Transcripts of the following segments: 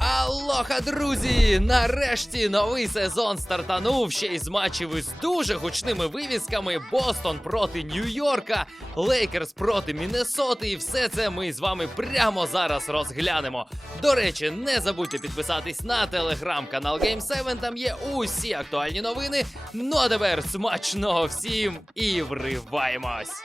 Алоха, друзі! Нарешті новий сезон стартанув ще й з матчів із дуже гучними вивісками: Бостон проти Нью-Йорка, Лейкерс проти Міннесоти. І все це ми з вами прямо зараз розглянемо. До речі, не забудьте підписатись на телеграм-канал Game 7, Там є усі актуальні новини. Ну а тепер смачного всім і вриваємось!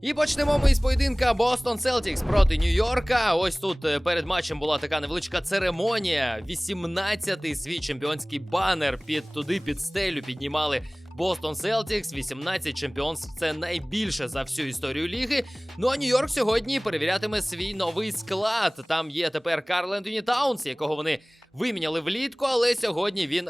І почнемо ми із поєдинка Бостон Селтікс проти Нью-Йорка. Ось тут е, перед матчем була така невеличка церемонія. 18-й свій чемпіонський банер під туди під стелю піднімали. Бостон Селтікс, 18 чемпіонств це найбільше за всю історію ліги. Ну а Нью-Йорк сьогодні перевірятиме свій новий склад. Там є тепер Карл Ентоні Таунс, якого вони виміняли влітку, але сьогодні він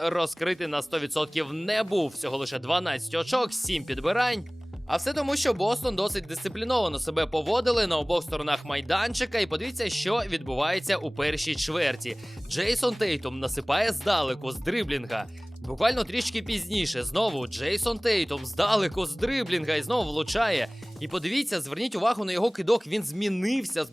розкритий на 100% не був. Всього лише 12 очок, 7 підбирань. А все тому, що Бостон досить дисципліновано себе поводили на обох сторонах майданчика. І подивіться, що відбувається у першій чверті. Джейсон Тейтум насипає здалеку з дриблінга. Буквально трішки пізніше знову Джейсон Тейтум здалеку з дриблінга і знову влучає. І подивіться, зверніть увагу на його кидок. Він змінився з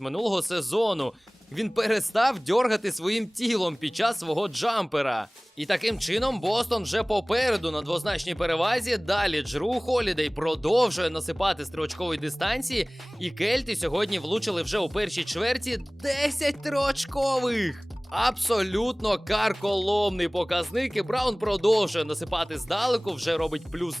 минулого сезону. Він перестав дьоргати своїм тілом під час свого джампера. І таким чином Бостон вже попереду на двозначній перевазі. Далі Джру Холідей продовжує насипати строчкової дистанції. І Кельти сьогодні влучили вже у першій чверті 10 троочкових. Абсолютно карколомний показник. І Браун продовжує насипати здалеку, вже робить плюс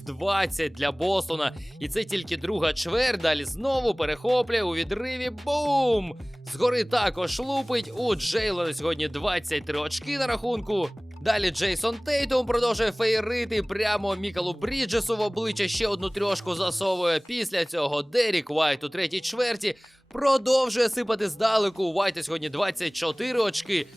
20 для Бостона. І це тільки друга чверть. Далі знову перехоплює у відриві. Бум! Згори також лупить. У Джейлора сьогодні 23 очки на рахунку. Далі Джейсон Тейтум продовжує фейрити прямо Мікалу Бріджесу в обличчя ще одну трьошку засовує. Після цього Дерік Вайт у третій чверті продовжує сипати здалеку. У Вайта сьогодні 24 очки.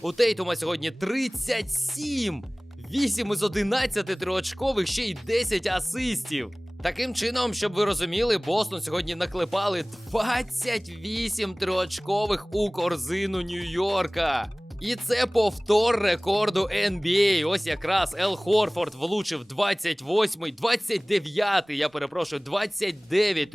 У Тейтума сьогодні 37. 8 із 11 триочкових, ще й 10 асистів. Таким чином, щоб ви розуміли, Бостон сьогодні наклепали 28 триочкових у корзину Нью-Йорка. І це повтор рекорду NBA. Ось якраз Ел Хорфорд влучив 28-й, 29-й, я перепрошую, 29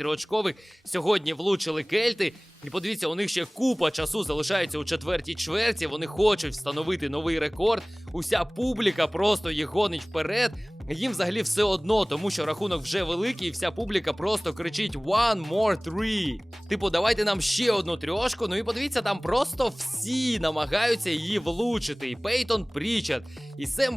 рочкових. Сьогодні влучили кельти. І подивіться, у них ще купа часу залишається у четвертій чверті. Вони хочуть встановити новий рекорд. Уся публіка просто їх гонить вперед. Їм взагалі все одно, тому що рахунок вже великий, і вся публіка просто кричить One more three. Типу, давайте нам ще одну трьошку. Ну і подивіться, там просто всі намагаються її влучити. І Пейтон Прічард, і Сем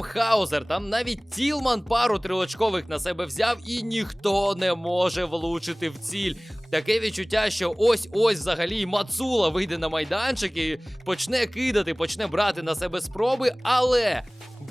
Хаузер, там навіть Тілман пару трьохочкових на себе взяв, і ніхто не може влучити в ціль. Таке відчуття, що ось-ось взагалі Мацула вийде на майданчик і почне кидати, почне брати на себе спроби, але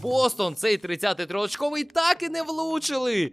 Бостон цей 33-очковий так і не влучили.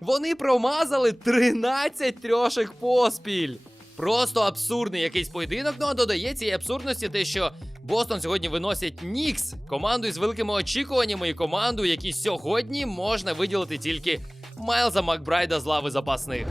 Вони промазали 13 трьошек поспіль. Просто абсурдний якийсь поєдинок. Ну а додає цієї абсурдності те, що Бостон сьогодні виносять Нікс, команду із великими очікуваннями і команду, які сьогодні можна виділити тільки Майлза Макбрайда з лави запасних.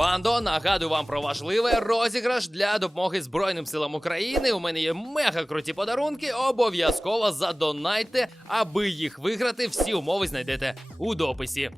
Бандо, нагадую вам про важливий розіграш для допомоги Збройним силам України. У мене є мега круті подарунки. Обов'язково задонайте, аби їх виграти. Всі умови знайдете у дописі.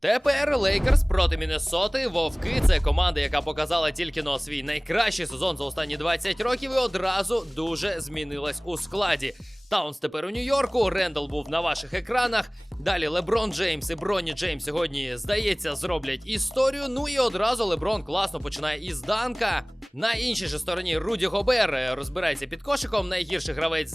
Тепер Лейкерс проти Міннесоти. Вовки це команда, яка показала тільки но свій найкращий сезон за останні 20 років і одразу дуже змінилась у складі. Таунс тепер у Нью-Йорку. Рендал був на ваших екранах. Далі Леброн Джеймс і Бронні Джеймс сьогодні, здається, зроблять історію. Ну і одразу Леброн класно починає із данка. На іншій же стороні Руді Гобер е, розбирається під кошиком. Найгірший гравець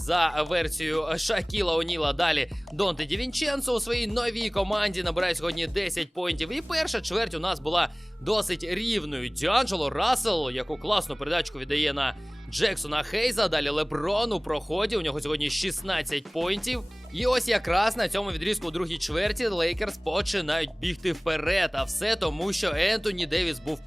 за версією Шакіла Оніла. Далі Донте Дівінченцо у своїй новій команді набирає сьогодні 10 поінтів. І перша чверть у нас була досить рівною. Діанджело Рассел, яку класну передачку віддає на Джексона Хейза. Далі Леброн у проході. У нього сьогодні 16 поінтів. І ось якраз на цьому відрізку у другій чверті Лейкерс починають бігти вперед. А все тому, що Ентоні Девіс був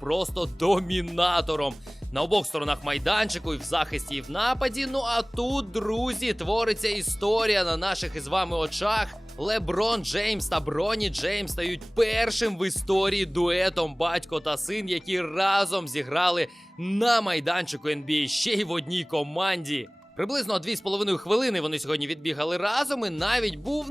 просто домінатором на обох сторонах майданчику, і в захисті, і в нападі. Ну а тут, друзі, твориться історія на наших із вами очах. Леброн Джеймс та Броні Джеймс стають першим в історії дуетом батько та син, які разом зіграли на майданчику NBA ще й в одній команді. Приблизно 2,5 хвилини вони сьогодні відбігали разом, і навіть був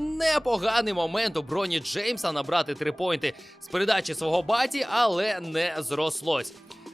непоганий момент у броні Джеймса набрати три пойнти з передачі свого баті, але не зрослось.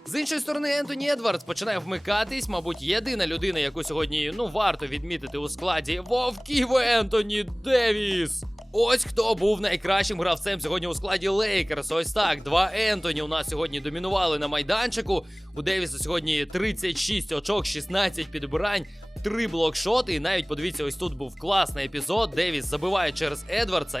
З іншої сторони, Ентоні Едвардс починає вмикатись. Мабуть, єдина людина, яку сьогодні ну варто відмітити у складі вовків Ентоні Девіс. Ось хто був найкращим гравцем сьогодні у складі Лейкерс. Ось так. Два Ентоні у нас сьогодні домінували на майданчику. У Девіса сьогодні 36 очок, 16 підбирань, 3 блокшоти. І навіть подивіться, ось тут був класний епізод. Девіс забиває через Едвардса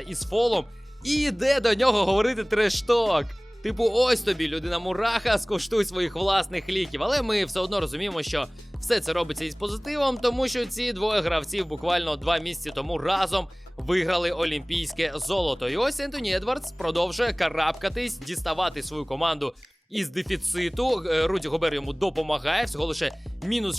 із фолом і йде до нього говорити трешток. Типу, ось тобі, людина мураха, скуштуй своїх власних ліків. Але ми все одно розуміємо, що все це робиться із позитивом, тому що ці двоє гравців буквально два місяці тому разом виграли олімпійське золото. І ось Ентоні Едвардс продовжує карабкатись, діставати свою команду із дефіциту. Е, Руді Гобер йому допомагає, всього лише мінус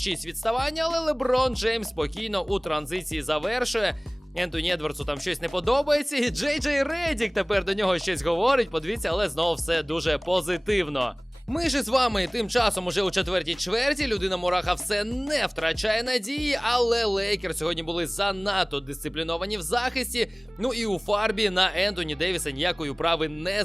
6 відставання, але Леброн Джеймс спокійно у транзиції завершує. Ентоні Едвардсу там щось не подобається, і Джей Джей Редік тепер до нього щось говорить. Подивіться, але знову все дуже позитивно. Ми ж з вами тим часом уже у четвертій чверті. Людина Мураха все не втрачає надії, але Лейкер сьогодні були занадто дисципліновані в захисті. Ну і у фарбі на Ентоні Девіса ніякої управи не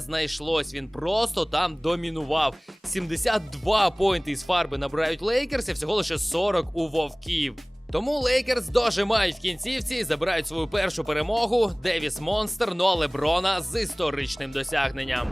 знайшлось. Він просто там домінував. 72 поінти із фарби набирають Лейкерс і всього лише 40 у вовків. Тому Лейкерс дожимають в кінцівці і забирають свою першу перемогу. Девіс Монстер, ну а Леброна з історичним досягненням.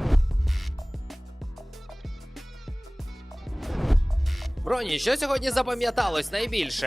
Броні, що сьогодні запам'яталось найбільше?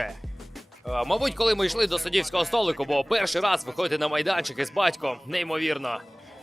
Е, мабуть, коли ми йшли до суддівського столику, бо перший раз виходити на майданчик із батьком, неймовірно.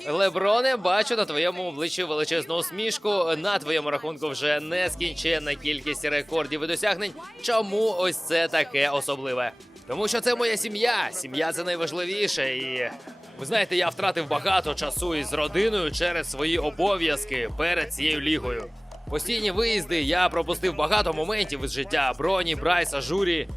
Леброне, бачу на твоєму обличчі величезну усмішку. На твоєму рахунку вже нескінченна кількість рекордів і досягнень. Чому ось це таке особливе? Тому що це моя сім'я. Сім'я це найважливіше. І ви знаєте, я втратив багато часу із родиною через свої обов'язки перед цією лігою. Постійні виїзди, я пропустив багато моментів із життя Броні, Брайса, Журі.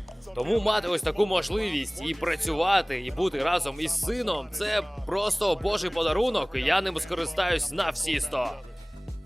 Тому мати ось таку можливість і працювати, і бути разом із сином це просто божий подарунок, і я ним скористаюсь на всі сто.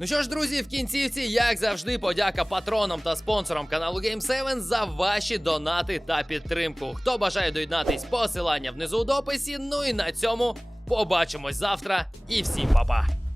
Ну що ж, друзі, в кінцівці, як завжди, подяка патронам та спонсорам каналу Game7 за ваші донати та підтримку. Хто бажає доєднатись, посилання внизу у дописі. Ну і на цьому побачимось завтра. І всім па-па!